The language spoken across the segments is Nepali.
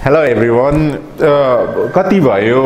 हेलो एभ्री वान कति भयो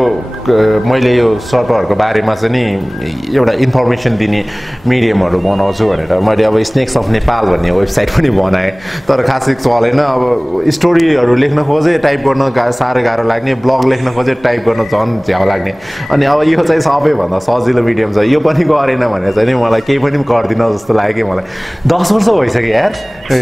uh, मैले यो सर्पहरूको बारेमा चाहिँ नि एउटा इन्फर्मेसन दिने मिडियमहरू बनाउँछु भनेर। मैले अब स्नेक्स अफ नेपाल भन्ने वेबसाइट पनि बनाएँ। तर खासै चलेन अब स्टोरीहरू लेख्न खोजेँ टाइप गर्न गा साह्रै गाह्रो लाग्ने ब्लग लेख्न खोजेँ टाइप गर्न झन् झ्याउ लाग्ने। अनि अब यो चाहिँ सबैभन्दा सजिलो मिडियम छ। यो पनि गरेन भने चाहिँ नि मलाई केही पनि गर्दिनँ जस्तो लाग्यो कि मलाई। दस वर्ष भइसक्यो यार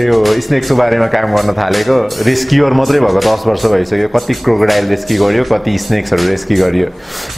यो स्नेक्सको बारेमा काम गर्न थालेको। रेस्क्युर मात्रै भएको दस वर्ष भइसक्यो कति क्रोकोडाइल रेस्क्यु गर्यो कति स्नेक्सहरू रेस्क्यु गरियो।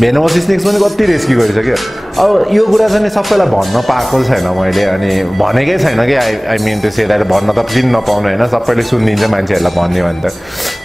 भेनोमस स्नेक्स पनि कति रेस्क्यु गरिसक्यो। अब यो कुरा चाहिँ सबैलाई भन्न पाएको छैन मैले अनि भनेकै छैन कि आई आई मिन त्यो सेदाले भन्न त किन नपाउनु होइन सबैले सुनिदिन्छ मान्छेहरूलाई भन्ने भने त।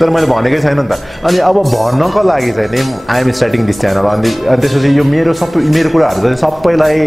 तर मैले भनेकै छैन नि त। अनि अब भन्नको लागि चाहिँ नि आइएम स्टार्टिङ दिस च्यानल अनि अनि त्यसपछि यो मेरो सबै मेरो कुराहरू चाहिँ सबैलाई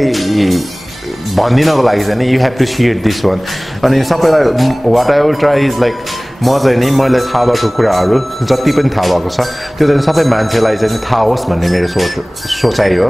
भनिदिनको लागि चाहिँ नि you have to share this one अनि सबैलाई what I will try is like म चाहिँ नि मैले थाहा भएको कुराहरू जति पनि थाहा भएको छ त्यो चाहिँ सबै मान्छेलाई चाहिँ थाहा होस् भन्ने मेरो सोच सोचाइ हो।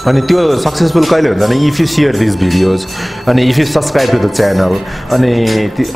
अनि त्यो सक्सेसफुल कहिले हुन्छ भने if you share this videos अनि if you subscribe to the channel अनि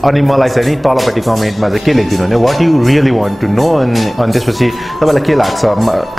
अनि मलाई चाहिँ नि तलपट्टि कमेन्टमा चाहिँ के लेखिदिनु भने what you really want to know अनि अनि त्यसपछि तपाईँलाई के लाग्छ?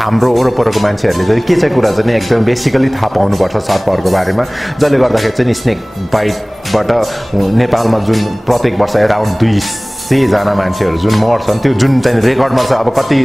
हाम्रो वरपरको मान्छेहरूले चाहिँ के चाहिँ कुरा चाहिँ एकदम बेसिकली थाहा पाउनुपर्छ सर्पहरूको बारेमा। जसले गर्दाखेरि चाहिँ स्नेक बाइटबाट नेपालमा जुन प्रत्येक वर्ष एराउन्ड दुई सयजना मान्छेहरू जुन मर्छन् त्यो जुन चाहिँ रेकर्डमा छ अब कति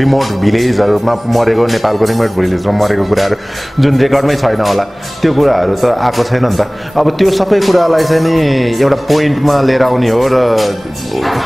रिमोट भिलेजहरूमा मरेको नेपालको रिमोट भिलेजमा मरेको कुराहरू जुन रेकर्डमै छैन होला त्यो कुराहरू त आएको छैन नि त। अब त्यो सबै कुरालाई चाहिँ नि एउटा पोइन्टमा लिएर आउने हो र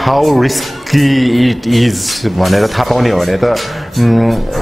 हाउ रिस्की इट इज भनेर थाहा पाउने हो भने त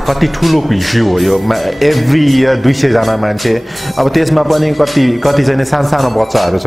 कति ठुलो इस्यु हो यो। एभ्री इयर दुई सयजना मान्छे अब त्यसमा पनि कति कति चाहिँ सानो सानो बच्चाहरू छ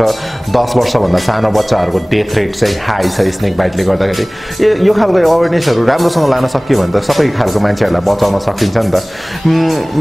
दस वर्षभन्दा सानो बच्चाहरूको डेथ रेट चाहिँ हाई छ स्नेक बाइटले गर्दाखेरि। ए यो खालको अवेरनेसहरू राम्रोसँग लान सक्यो भने त सबै खालको मान्छेहरूलाई बचाउन सकिन्छ नि त।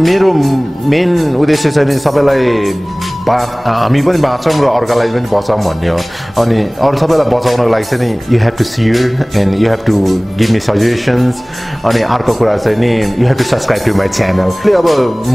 मेरो मेन उद्देश्य चाहिँ सबैलाई बा हामी पनि बाँचौँ र अर्कालाई पनि बचाउँ भन्ने हो। अनि अरू सबैलाई बचाउनको लागि चाहिँ नि you have to share and you have to give me suggestions अनि अर्को कुरा चाहिँ नि you have to subscribe to my channel अब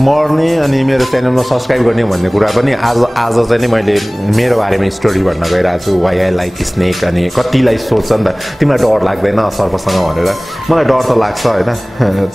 मर्ने अनि मेरो च्यानलमा सब्सक्राइब गर्ने भन्ने कुरा पनि आज आज चाहिँ नि मैले मेरो बारेमा स्टोरी भन्न गइरहेको छु वाइ आई लाइक स्नेक अनि कतिलाई सोध्छ नि त। तिमीलाई डर लाग्दैन सर्पसँग भनेर। मलाई डर त लाग्छ होइन?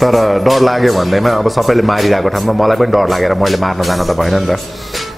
तर डर लाग्यो भन्दैमा अब सबैले मारिरहेको ठाउँमा मलाई पनि डर लागेर मैले मार्न जान त भएन नि त।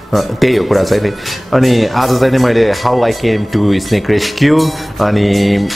त्यही हो कुरा चाहिँ नि। अनि आज चाहिँ नि मैले how I came to snake rescue अनि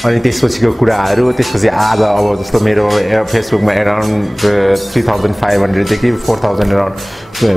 अनि त्यसपछिको कुराहरू त्यसपछि आज अब जस्तो मेरो फेसबुकमा एराउन्ड थ्री थाउजन्ड फाइभ हन्ड्रेडदेखि फोर थाउजन्ड एराउन्ड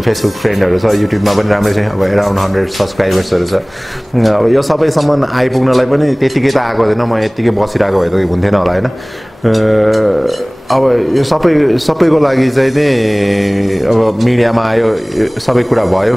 फेसबुक फ्रेन्डहरू छ युट्युबमा पनि राम्रै छ अब एराउन्ड हन्ड्रेड सब्सक्राइबर्सहरू छ। अब यो सबैसम्म आइपुग्नलाई पनि त्यतिकै त आएको हुँदैन म यत्तिकै बसिरहेको भए त हुन्थेन होला होइन? अब यो सबै सबैको लागि चाहिँ नि अब मिडियामा आयो सबै कुरा भयो।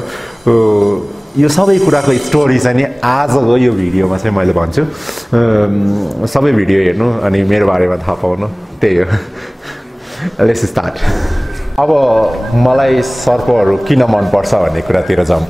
यो सबै कुराको स्टोरी चाहिँ नि आजको यो भिडियोमा चाहिँ मैले भन्छु। सबै भिडियो हेर्नु अनि मेरो बारेमा थाहा पाउनु त्यही हो। लेस स्टार्ट अब मलाई सर्पहरू किन मनपर्छ भन्ने कुरातिर जाउँ।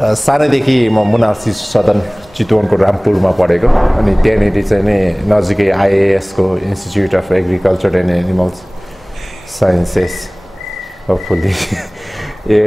सानैदेखि म मुनासी सदन चितवनको रामपुरमा पढेको। अनि त्यहाँनिर चाहिँ नि नजिकै आइएएसको institute of agriculture and animals sciences hopefully ए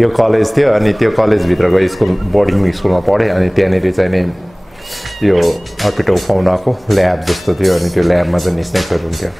यो कलेज थियो अनि त्यो कलेजभित्रको स्कुल बोर्डिङ स्कुलमा पढेँ अनि त्यहाँनिर चाहिँ नि यो अर्पिटो फाउनाको ल्याब जस्तो थियो अनि त्यो ल्याबमा चाहिँ स्नेक्सहरू हुन्थ्यो।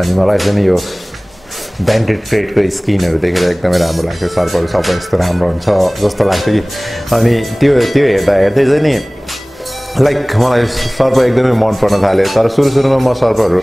अनि मलाई चाहिँ यो ब्यान्डेड क्रेडको स्किनहरू देखेर एकदमै राम्रो लाग्थ्यो सर्पहरू सबै यस्तो राम्रो हुन्छ जस्तो लाग्थ्यो कि अनि त्यो त्यो हेर्दा हेर्दै चाहिँ नि लाइक मलाई सर्प एकदमै मन पर्न थाल्यो तर सुरु सुरुमा म सर्पहरू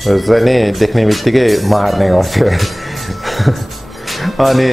चाहिँ नि देख्ने बित्तिकै मार्ने गर्थ्यो अनि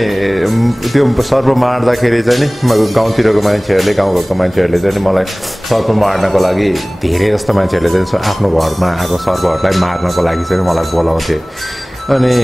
त्यो सर्प मार्दाखेरि चाहिँ नि गाउँतिरको मान्छेहरूले गाउँघरको मान्छेहरूले चाहिँ मलाई सर्प मार्नको लागि धेरै जस्तो मान्छेहरूले चाहिँ आफ्नो घरमा आएको सर्पहरूलाई मार्नको लागि चाहिँ मलाई बोलाउँथे अनि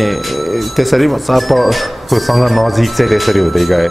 त्यसरी सर्पसँग नजिक चाहिँ त्यसरी हुँदै गएँ।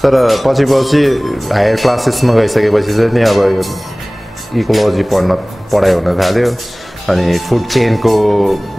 तर पछि पछि हायर क्लासेसमा गइसकेपछि चाहिँ नि अब यो इकोलोजी पढ्न पढाइ हुन थाल्यो। अनि फुड चेनको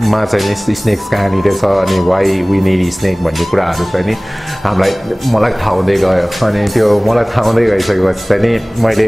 मा चाहिँ नि स्नेक्स कहाँनिर छ अनि वाइ वी निड स्नेक भन्ने कुराहरू चाहिँ नि हामीलाई मलाई थाहा हुँदै गयो। अनि त्यो मलाई थाहा हुँदै गइसकेपछि चाहिँ नि मैले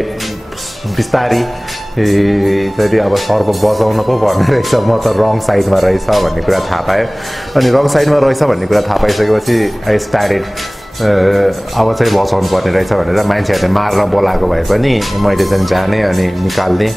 बिस्तारी चाहिँ अब सर्प बचाउन पो पर्ने रहेछ। म त रङ साइडमा रहेछ भन्ने कुरा थाहा पाएँ। अनि रङ साइडमा रहेछ भन्ने कुरा थाहा पाइसकेपछि आई स्टार्टेड अब चाहिँ बचाउनु पर्ने रहेछ भनेर मान्छेहरूले मार्न बोलाएको भए पनि मैले चाहिँ जाने अनि निकाल्ने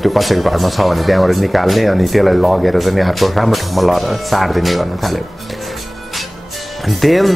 त्यो कसैको घरमा छ भने त्यहाँबाट निकाल्ने अनि त्यसलाई लगेर चाहिँ अर्को राम्रो ठाउँमा लगेर सारिदिने गर्न थाल्यो देन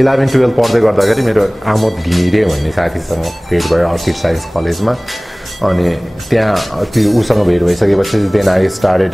इलेभेन टुवेल्भ पढ्दै गर्दाखेरि मेरो आमोद घिमिरे भन्ने साथीसँग भेट भयो अर्किड साइन्स कलेजमा। अनि त्यहाँ त्यो उसँग भेट भइसकेपछि देन आई स्टार्टेड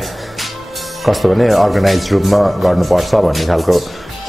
कस्तो भने अर्गनाइज रूपमा गर्नुपर्छ भन्ने खालको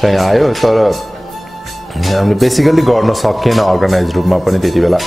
चाहिँ आयो। तर हामीले बेसिकल्ली गर्न सकिएन अर्गनाइज रूपमा पनि त्यति बेला।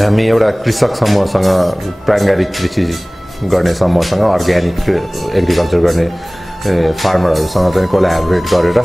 हामी एउटा कृषक समूहसँग प्राङ्गारिक कृषि गर्ने समूहसँग अर्ग्यानिक एग्रिकल्चर गर्ने फार्मरहरूसँग चाहिँ कोलाबोरेट गरेर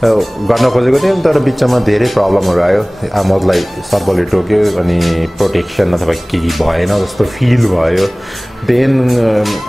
गर्न खोजेको थियौँ तर बिचमा धेरै प्रब्लमहरू आयो। आमोदलाई सर्पले टोक्यो अनि प्रोटेक्सन अथवा केही भएन जस्तो फिल भयो। देन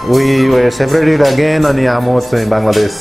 वे सेपरेटेड अगेन अनि आमोद चाहिँ बङ्गलादेश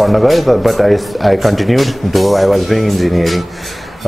पढ्न गयो but I I continued though I was doing engineering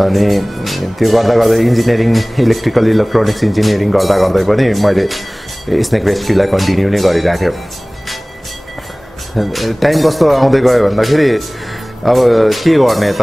अनि त्यो गर्दा गर्दै इन्जिनियरिङ इलेक्ट्रिकल इलेक्ट्रोनिक्स इन्जिनियरिङ गर्दा गर्दै पनि मैले स्नेक रेस्क्युलाई कन्टिन्यू नै गरिराखेँ। टाइम कस्तो आउँदै गयो भन्दाखेरि अब के गर्ने त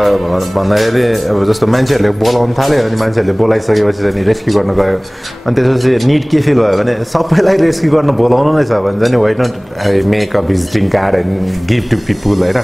भन्दाखेरि अब जस्तो मान्छेहरूले बोलाउनु थाल्यो अनि मान्छेहरूले बोलाइसकेपछि चाहिँ रेस्क्यु गर्न गयो। अनि त्यसपछि निड के फिल भयो भने सबैलाई रेस्क्यु गर्न बोलाउनु नै छ भने चाहिँ why not I make a visiting card and give to people होइन।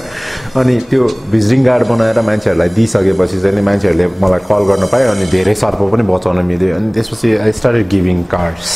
अनि त्यो भिजिटिङ कार्ड बनाएर मान्छेहरूलाई दिइसकेपछि चाहिँ मान्छेहरूले मलाई कल गर्न पायो अनि धेरै सर्प पनि बचाउन मिल्यो। अनि त्यसपछि I started giving cards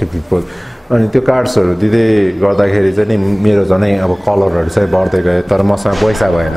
to people अनि त्यो कार्ड्सहरू दिँदै गर्दाखेरि चाहिँ नि मेरो झनै अब कलरहरू चाहिँ बढ्दै गयो तर मसँग पैसा भएन।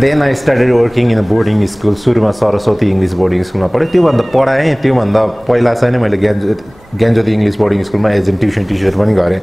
Then I started working in a boarding school सुरुमा सरस्वती इङ्ग्लिस बोर्डिङ स्कुलमा पढेँ। त्योभन्दा पढाएँ त्योभन्दा पहिला चाहिँ नै मैले ज्ञान ज्ञानज्योति इङ्ग्लिस बोर्डिङ स्कुलमा एज एन ट्युसन टिचर पनि गरेँ।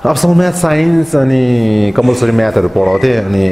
अबसम्म म्याथ साइन्स अनि कम्पलसरी म्याथहरू पढाउँथेँ अनि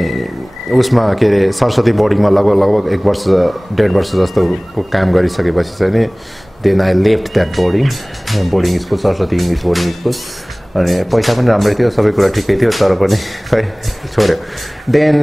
उसमा के अरे सरस्वती बोर्डिङमा लगभग लगभग एक वर्ष डेढ वर्ष जस्तो काम गरिसकेपछि चाहिँ नि then I left that boarding boarding school Saraswati English boarding school अनि पैसा पनि राम्रै थियो सबै कुरा ठिकै थियो तर पनि खै छोड्यो। देन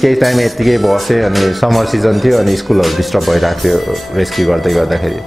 केही टाइम यत्तिकै बसेँ अनि समर सिजन थियो अनि स्कुलहरू डिस्टर्ब भइरहेको थियो रेस्क्यु गर्दै गर्दाखेरि।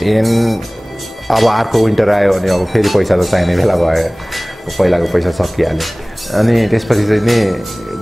देन अब अर्को विन्टर आयो अनि अब फेरि पैसा त चाहिने बेला भयो। पहिलाको पैसा सकिहाल्यो। अनि त्यसपछि चाहिँ नि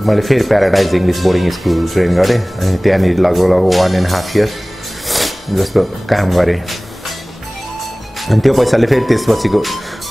मैले फेरि Paradise English boarding school join गरेँ। अनि त्यहाँनिर लगभग लगभग वान एन्ड हाफ इयर्स जस्तो काम गरेँ। अनि त्यो पैसाले फेरि त्यसपछिको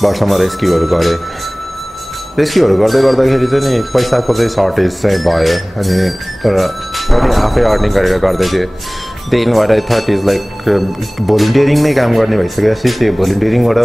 वर्षमा रेस्क्युहरू गरेँ। रेस्क्युहरू गर्दै गर्दाखेरि चाहिँ नि पैसाको चाहिँ सर्टेज चाहिँ भयो। अनि तर पनि आफै अर्निङ गरेर गर्दै थिएँ। Then what I thought is like volunteering नै काम गर्ने भइसकेपछि त्यो भोलिन्टियरिङबाट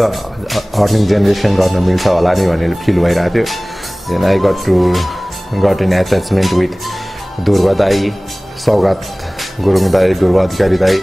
अर्निङ जेनेरेसन गर्न मिल्छ होला नि भन्ने फिल भइरहेको थियो। Then I got to got in attachment with Durwa दाई सौगात गुरुङ दाई दुर्वा अधिकारी दाई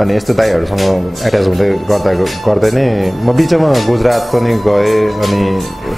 अनि यस्तो दाईहरूसँग एट्याच हुँदै गर्दा गर्दै नै म बिचमा गुजरात पनि गएँ अनि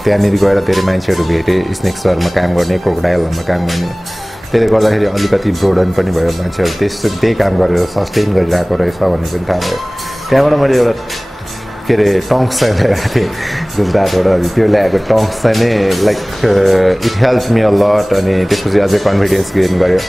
त्यहाँनिर गएर धेरै मान्छेहरू भेटेँ स्नेक सहरमा काम गर्ने क्रोकडाइलहरूमा काम गर्ने। त्यसले गर्दाखेरि अलिकति ब्रोडन पनि भयो मान्छेहरू। त्यस त्यही काम गरेर सस्टेन गरिरहेको रहेछ भन्ने पनि थाहा भयो। त्यहाँबाट मैले एउटा के अरे टङ्स चाहिँ ल्याएको थिएँ गुजरातबाट। त्यो ल्याएको टङ्स चाहिँ नै like it help me a lot अनि त्यसपछि अझै कन्फिडेन्स गेन गर्यो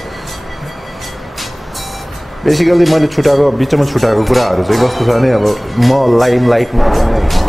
बेसिकल्ली मैले छुट्याएको बिचमा छुट्याएको कुराहरू चाहिँ कस्तो छ भने अब म लाइम लाइटमा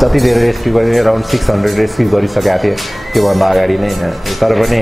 जति धेरै रेस्क्यु गरेँ अराउन्ड सिक्स हन्ड्रेड रेस्क्यु गरिसकेको थिएँ त्योभन्दा अगाडि नै तर पनि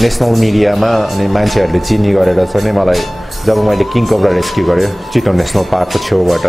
नेसनल मिडियामा अनि मान्छेहरूले चिनी गरेर चाहिँ नै मलाई जब मैले किङ कोब्रा रेस्क्यु गरेँ चिटो नेसनल पार्कको छेउबाट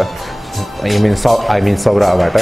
I mean so I mean सौराबाट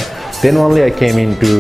then only I came into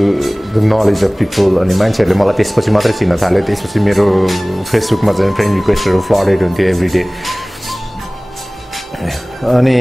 the knowledge of people अनि मान्छेहरूले मलाई त्यसपछि मात्रै चिन्न थाल्यो। त्यसपछि मेरो फेसबुकमा चाहिँ फ्रेन्ड रिक्वेस्टहरू फ्लडेड हुन्थ्यो एभ्री डे अनि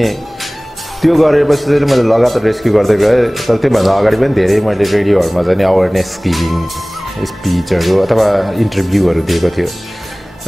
त्यो गरेपछि चाहिँ मैले लगातार रेस्क्यु गर्दै गएँ। तर त्योभन्दा अगाडि पनि धेरै मैले रेडियोहरूमा चाहिँ अवेरनेस गिभिङ स्पिचहरू अथवा इन्टरभ्यूहरू दिएको थियो।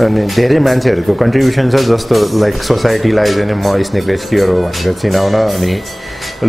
अनि धेरै मान्छेहरूको कन्ट्रिब्युसन छ जस्तो लाइक सोसाइटीलाई चाहिँ म स्नेक रेस्क्युर भनेर चिनाउन अनि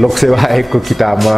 लोकसेवा आयोगको किताबमा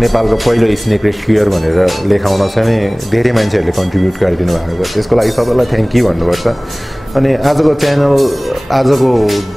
नेपालको पहिलो स्नेक रेस्क्युर भनेर लेखाउन चाहिँ धेरै मान्छेहरूले कन्ट्रिब्युट गरिदिनु भएको छ। त्यसको लागि सबैलाई थ्याङ्क यू भन्नुपर्छ। अनि आजको च्यानल आजको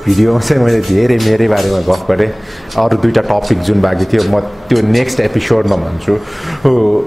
भिडियोमा चाहिँ मैले धेरै मेरै बारेमा गफ गरेँ। अरू दुईवटा टपिक जुन बाँकी थियो म त्यो नेक्स्ट एपिसोडमा भन्छु।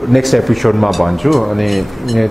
नेक्स्ट एपिसोडमा भन्छु। अनि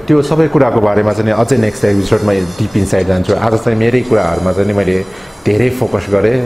त्यो सबै कुराको बारेमा चाहिँ अझै नेक्स्ट एपिसोडमा डिप इनसाइड जान्छु। आज चाहिँ मेरै कुराहरूमा चाहिँ मैले धेरै फोकस गरेँ।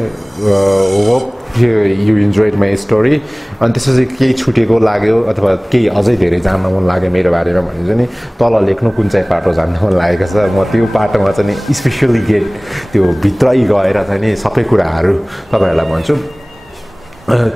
Hope you enjoyed my story अनि त्यसपछि केही छुटेको लाग्यो अथवा केही अझै धेरै जान्न मन लाग्यो मेरो बारेमा भने चाहिँ तल लेख्नु कुन चाहिँ पाटो जान्न मन लागेको छ म त्यो पाटोमा चाहिँ नि स्पेसली गेट त्यो भित्रै गएर चाहिँ नि सबै कुराहरू तपाईँहरूलाई भन्छु।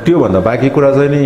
त्योभन्दा बाँकी कुरा चाहिँ नि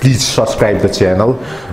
प्लिज सब्सक्राइब द च्यानल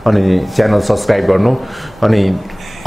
अनि च्यानल सब्सक्राइब गर्नु अनि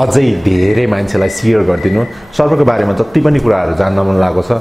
अझै धेरै मान्छेलाई सेयर गरिदिनु। सर्पको बारेमा जति पनि कुराहरू जान्न मन लागेको छ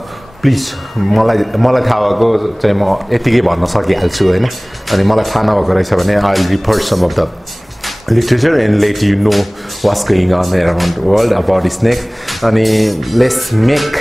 प्लिज मलाई मलाई थाहा भएको चाहिँ म यतिकै भन्न सकिहाल्छु होइन अनि मलाई थाहा नभएको रहेछ भने I refer some of the and let you know what's going on around the world about snakes अनि let's make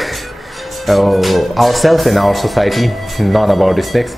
uh, ourselves and our society known about snakes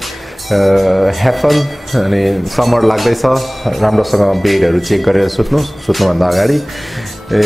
have fun अनि समर लाग्दैछ। राम्रोसँग बेडहरू चेक गरेर सुत्नु सुत्नुभन्दा अगाडि ए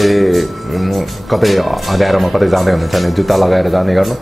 कतै अँध्यारोमा कतै जाँदै हुनुहुन्छ भने जुत्ता लगाएर जाने गर्नु।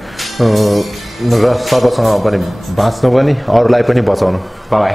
र सर्वसँग पनि बाँच्नु पनि अरूलाई पनि बचाउनु। बाई